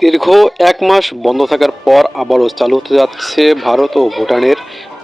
দীর্ঘ এক মাস বন্ধ থাকার পর আবারও চালু হতে যাচ্ছে ভারত ও ভুটানের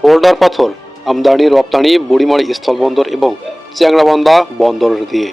বর্ডার পাথর। আমদানি রপ্তানি বুড়িমারি স্থলবন্দর এবং চ্যাংরাবান্ধা বন্দর দিয়ে।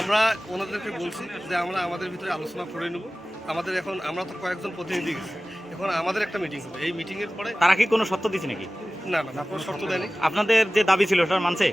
আমরা ওনাদেরকে বলছি যে আমরা আমাদের ভিতরে আলোচনা করে নেব। আমাদের এখন আমরা তো কয়েকজন প্রতিনিধি গেছি। এখন আমাদের একটা মিটিং হবে। এই মিটিং এর পরে তারা কি কোনো শর্ত দিচ্ছে নাকি? না না না কোনো শর্ত দেয়নি। আপনাদের যে দাবি ছিল সেটা মানছে?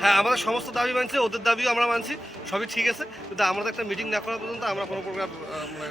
হ্যাঁ আমাদের সমস্ত দাবি মানছে ওদের দাবিও আমরা মানছি সবই ঠিক আছে। কিন্তু আমাদের একটা মিটিং না করা পর্যন্ত আমরা কোনো প্রকার আহ, মানে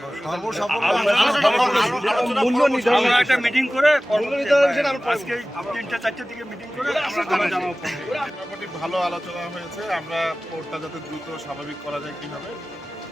মূল্য নির্ধারণ আমরা একটা মিটিং করে মূল্য নির্ধারণ বিষয়ে আমরা আজকে তিনটা চারটে দিকে মিটিং করে আমরা জানাব। মোটামুটি ভালো আলোচনা হয়েছে। আমরা কোর্টটা যাতে দ্রুত স্বাভাবিক করা যায় কীভাবে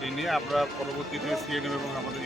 এই নিয়ে আমরা পরবর্তীতে সিএনএম এবং আমাদের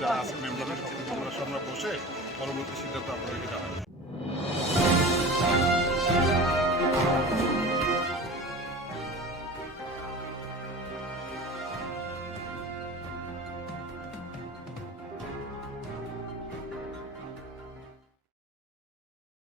যারা আছে মেম্বাররা আমরা বসে পরবর্তী সিদ্ধান্ত আপনাদেরকে জানাব।